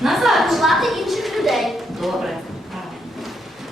Назад. Поховати інших людей. Добре.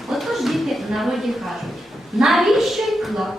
Отож діти в народі кажуть, навіщо й клад,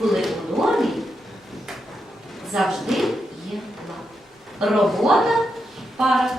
коли у домі завжди є клад. Робота пара.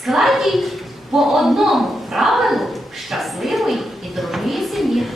Складіть по одному правилу щасливої і дружньої сім'ї.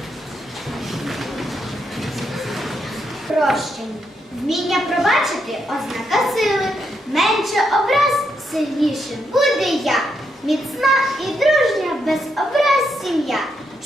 Прощення. Вміння пробачити ознака сили. Менше образ сильніше буде я. Міцна і дружня без образ сім'я,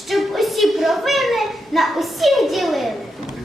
щоб усі провини на усіх ділили.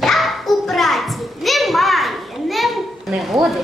Я у праці немає, не Негоди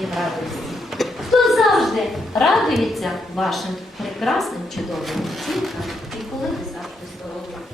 і радості. Хто завжди радується вашим прекрасним чудовим вчинкам і коли ви завжди здорові?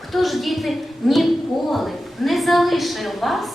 Хто ж, діти, ніколи не залишив вас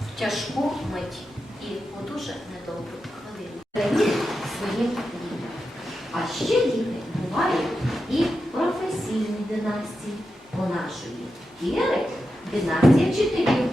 в тяжку мить і у дуже недобру ще діти бувають і професійні династії. У нашої Кіри династія вчителів.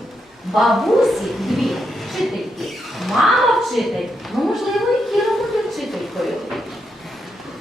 Бабусі дві вчительки, мама вчитель, ну можливо, і Кіра буде вчителькою.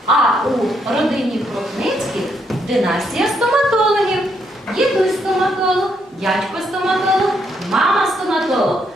А у родині Крупницьких династія стоматологів. Дідусь стоматолог, дядько стоматолог, мама стоматолог.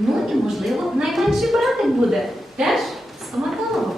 Ну і, можливо, найменший братик буде теж стоматологом.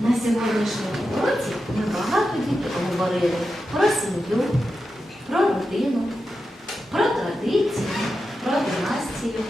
На сьогоднішньому уроці ми багато дітей говорили про сім'ю, про родину, про традиції, про династію.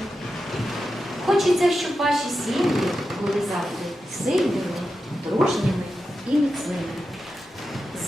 Хочеться, щоб ваші сім'ї були завжди сильними, дружніми і міцними.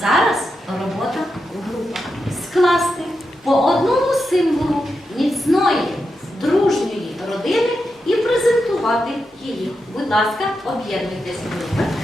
Зараз робота у групах. Скласти по одному символу міцної, дружньої родини і презентувати її. Будь ласка, об'єднуйтесь групи.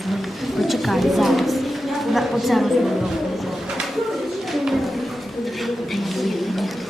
Розмалюй. Почекай, зараз. Оце розмалюй.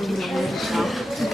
Не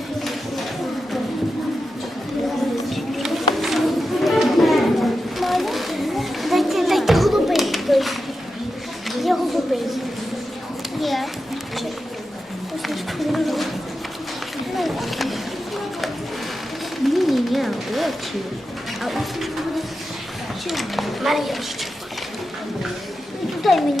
Дай мені.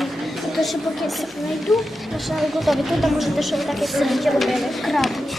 То ще поки я знайду, ще готові. Тут можете, що ви так як сидіти робили. Крапочки.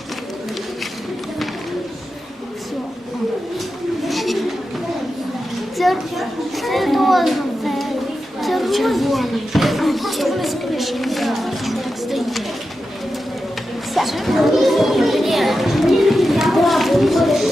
Все. Це, це розове. Це червоне. А що спіше? Стоїть. Все.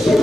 Це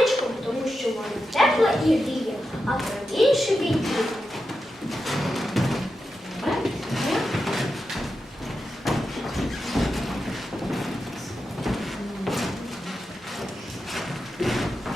сонечком, тому що воно тепло і гріє, а про інші вітру.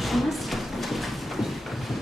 Що у нас?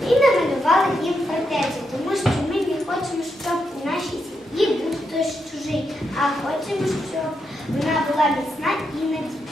І намалювали їм фортецю, тому що ми не хочемо, щоб у нашій сім'ї був хтось чужий, а хочемо, щоб вона була міцна і надійна.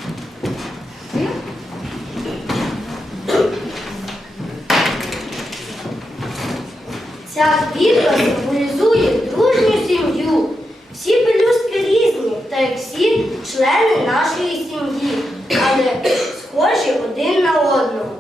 Ця квітка символізує дружню сім'ю. Всі пелюстки різні, та як всі члени нашої сім'ї, але схожі один на одного.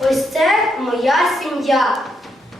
Ось це моя сім'я.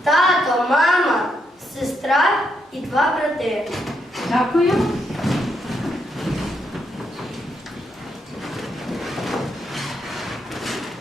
Тато, мама, сестра і два брати. Дякую.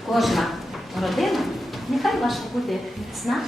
Кожна ваша міцна,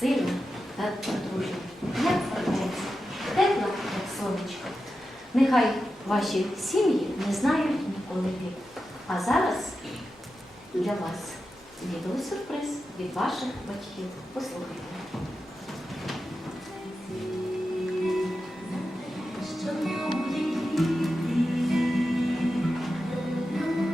сильна та дружня, як фортеця, тепла, як сонечко. Нехай ваші сім'ї не знають ніколи бід. А зараз для вас відеосюрприз від ваших батьків. Послухайте.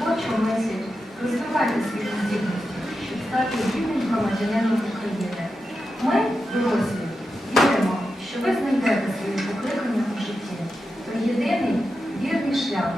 Знаннями, творчо мисліть, розвивайте свої здібності, щоб стати вільним громадянином України. Ми, дорослі, віримо, що ви знайдете свої покликання у житті. Це єдиний вірний шлях.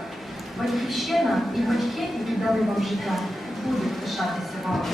Батьківщина і батьки, які дали вам життя, будуть пишатися вами.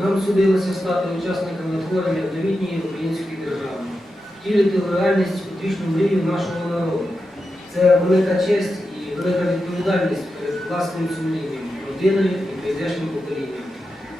Нам судилося стати учасниками творення новітньої української держави, втілити в реальність вічну мрію нашого народу. Це велика честь і велика відповідальність перед власним сумлінням, родиною і прийдешнім поколінням.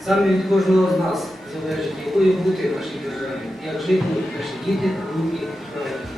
Саме від кожного з нас залежить, якою бути в нашій державі, як жити наші діти, внуки, праведні.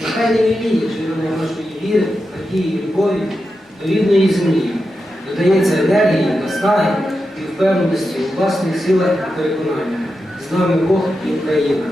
Нехай не віліє живлення нашої віри, надії любові до рідної землі. Додається енергії, наснаги і впевненості у власних силах і переконаннях. З нами Бог і Україна.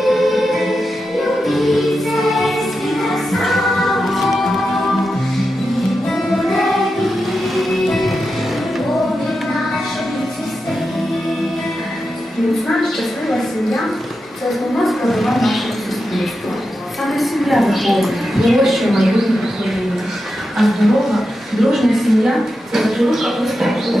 Сім'я це запорука успіху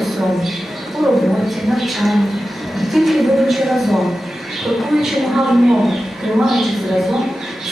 у роботі, навчанні, тільки будучи разом, крокуючи нога в ногу, тримаючись разом,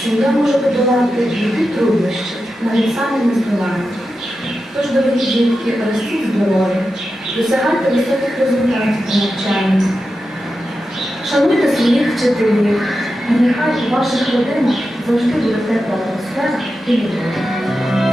сім'я може подолати любі труднощі, навіть самі нездолані. Тож, дорогі дітки, ростіть здорові, досягайте високих результатів у навчанні. Шануйте своїх вчителів, і нехай у ваших родинах завжди буде тепла атмосфера і любов.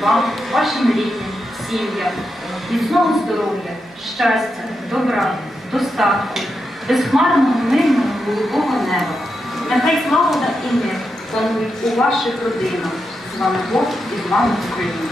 Вам, вашим рідним, сім'ям, міцного здоров'я, щастя, добра, достатку, безхмарного мирного голубого неба. Нехай слава і мир панують у ваших родинах. З вами Бог і з вами Україна.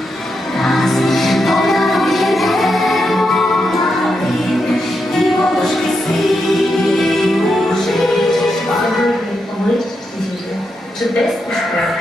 Чудесні справи,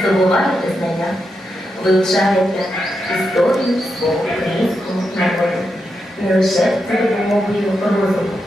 здобуваєте знання, вивчаєте історію свого українського народу. Не лише допомогою розуму.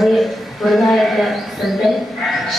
Ви плекаєте все те,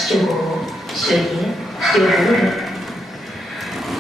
що було, що є, що буде.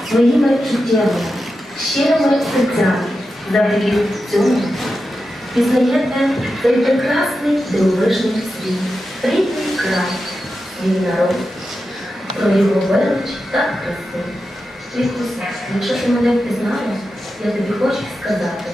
Своїми чуттєвими, щирими серцями завдяки цьому пізнаєте цей прекрасний дивовижний світ, рідний край, свій народ, про його велич та красу. Якщо ти мене впізнаєш, я тобі хочу сказати,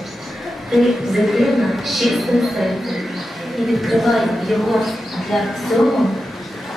ти дитина з чистим серцем і відкривай його для всього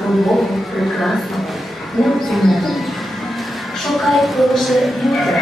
нового, прекрасного, неоцінного. Шукай лише людей,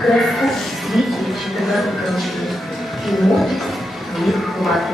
красу світі, що тебе окружує, і мудрість їх ховати.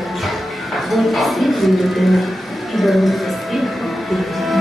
Будь світлою людиною і даруйте світло людям.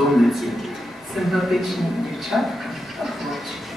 І розумниці. симпатичні дівчатка та хлопчики.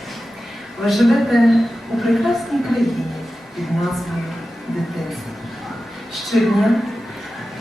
Ви живете у прекрасній країні під назвою дитинство. Щодня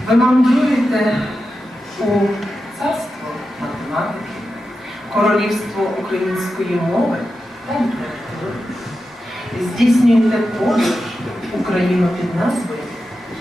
ви мандруєте у царство математики, королівство української мови та літератури. Здійснюєте подорож Україну під назвою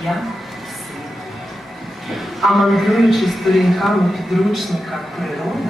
Я. А мандруючи сторінками підручника природа,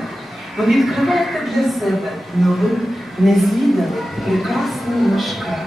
ви відкриваєте для себе новий, незвіданий, прекрасний наш край.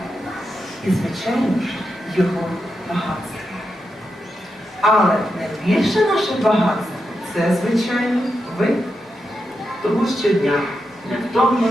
І, звичайно ж, його багатство. Але найбільше наше багатство це, звичайно, ви. Тому щодня невтомно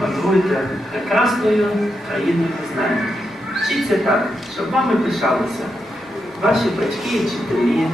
мандруйте прекрасною країною знань. Вчіться так, щоб вами пишалися. Ваші батьки, і вчителі,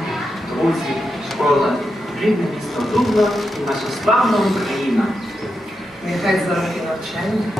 друзі, школа, рідне місто Дубно і наша славна Україна. Нехай за роки навчання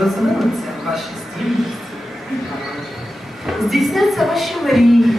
розвинуться ваші здібності і таланти. Здійсняться ваші мрії,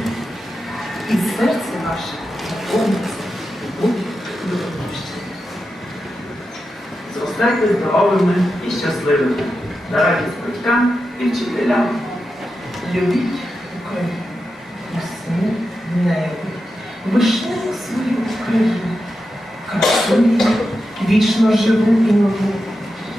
і серце ваше наповниться любов'ю до батьківщини. Зростайте здоровими і щасливими. На радість батькам і вчителям. Любіть Україну, усі нею, вишневу свою Україну, красиву, вічно живу і нову,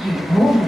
і мову